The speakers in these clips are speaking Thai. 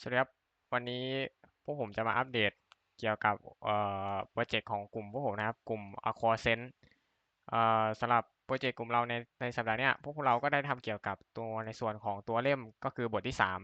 สวัสดีครับ วันนี้พวกผมจะมาอัปเดตเกี่ยวกับเอ่อโปรเจกต์ของกลุ่มพวกผมนะครับ กลุ่ม a q u a s e n s e เอ่อสำหรับโปรเจกต์กลุ่มเราในในสัปดาห์นี้พวกเราก็ได้ทำเกี่ยวกับตัวในส่วนของตัวเล่มก็คือบทที่สาม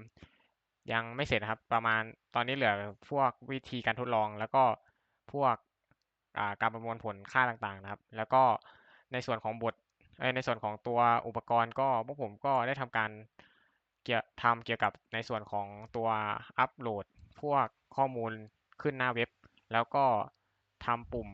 ยังไม่เสร็จนะครับประมาณตอนนี้เหลือพวกวิธีการทดลอง แล้วก็พวกการประมวลผลค่าต่างๆนะครับ แล้วก็ในส่วนของบทในส่วนของตัวอุปกรณ์ก็พวกผมก็ได้ทำการ เกี่ยวทำเกี่ยวกับในส่วนของตัวอัปโหลดพวกข้อมูลขึ้นหน้าเว็บ แล้วก็ทำปุ่ม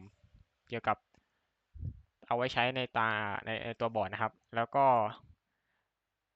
เกี่ยวกับเอาไว้ใช้ในตาในในตัวบอร์ดนะครับ แล้วก็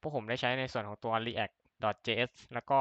พวกผมได้ใช้ในส่วนของตัว react.js แล้วก็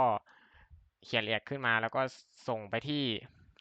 เขียน react ขึ้นมาแล้วก็ส่งไปที่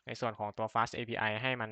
ในส่วนของตัว fast API ให้มัน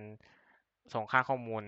ส่งค่าข้อมูล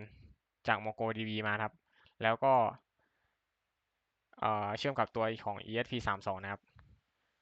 จาก MongoDB มาครับ แล้วก็ เชื่อมกับตัวของ ESP32 นะครับ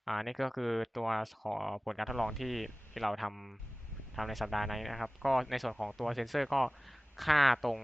อ่านี่ก็คือตัวของผลการทดลองที่ที่เราทำทำในสัปดาห์นี้นะครับ ก็ในส่วนของตัวเซนเซอร์ก็ค่าตรง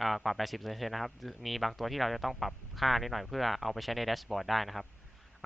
อ่ากว่า 80%นนะครับ มีบางตัวที่เราจะต้องปรับค่านิดหน่อยเพื่อเอาไปใช้ในแดชบอร์ดได้นะครับ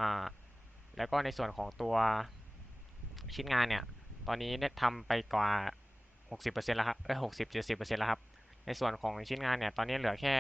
อ่าแล้วก็ในส่วนของตัวชิ้นงานเนี่ย ตอนนี้ได้ทำไปกว่า 60%แล้วครับเอ้ย60-70%แล้วครับ ในส่วนของชิ้นงานเนี่ย ตอนนี้เหลือแค่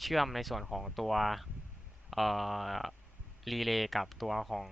เชื่อมในส่วนของตัว รีเลย์กับตัวของ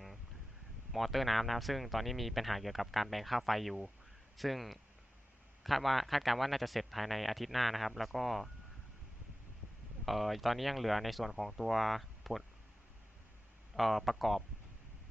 มอเตอร์น้ำนะครับ ซึ่งตอนนี้มีปัญหาเกี่ยวกับการแปลงค่าไฟอยู่ ซึ่งคาดว่าคาดการณ์ว่าน่าจะเสร็จภายในอาทิตย์หน้านะครับ แล้วก็เอ่อตอนนี้ยังเหลือในส่วนของตัวผลเอ่อประกอบ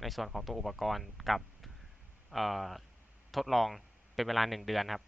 ในส่วนของตัวอุปกรณ์กับเอ่อทดลองเป็นเวลาหนึ่งเดือนครับ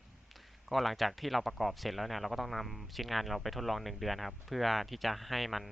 ก็หลังจากที่เราประกอบเสร็จแล้วเนี่ยเราก็ต้องนำชิ้นงานเราไปทดลองหนึ่งเดือนครับ เพื่อที่จะให้มัน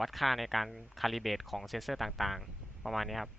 วัดค่าในการคาลิเบตของเซนเซอร์ต่างๆ ประมาณนี้ครับ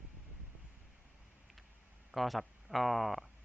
ก็สับก็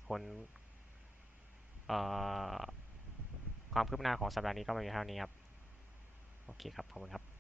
ผลความคืบหน้าของสัปดาห์นี้ก็มีเท่านี้ครับ โอเคครับ ขอบคุณครับ